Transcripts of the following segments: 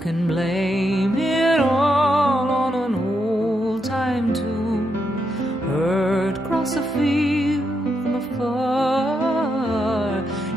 can blame it all on an old time tune heard across a field from afar.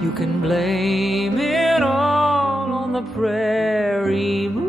You can blame it all on the prairie moon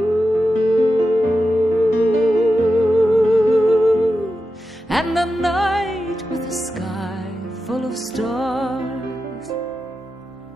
and the night with a sky full of stars.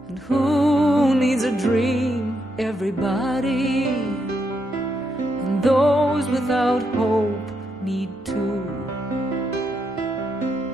And who needs a dream? Everybody. And those without hope need too.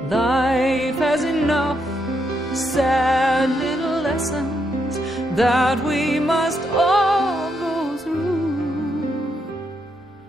Life has enough sad little lessons that we must all go through.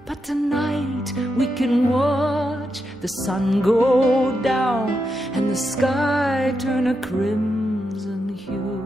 But tonight we can watch the sun go down and the sky turn a crimson hue.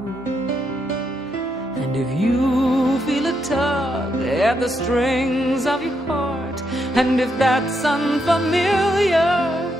And if you feel a tug at the strings of your heart, and if that's unfamiliar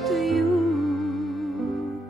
to you,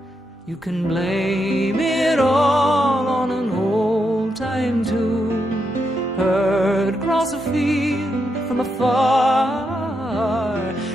you can blame it all on an old time tune heard across a field from afar.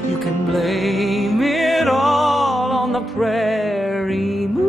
You can blame it all on the prairie moon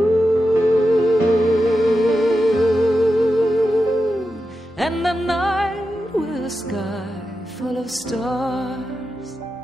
full of stars.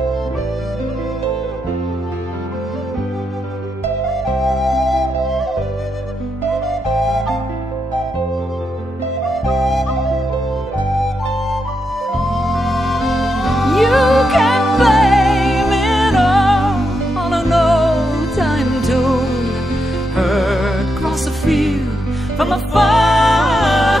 From afar.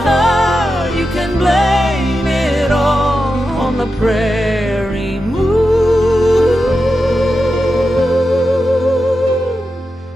You can blame it all on the prairie moon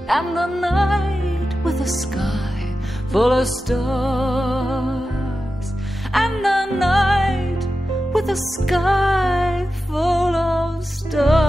and the night with a sky full of stars and the night with a sky full of stars.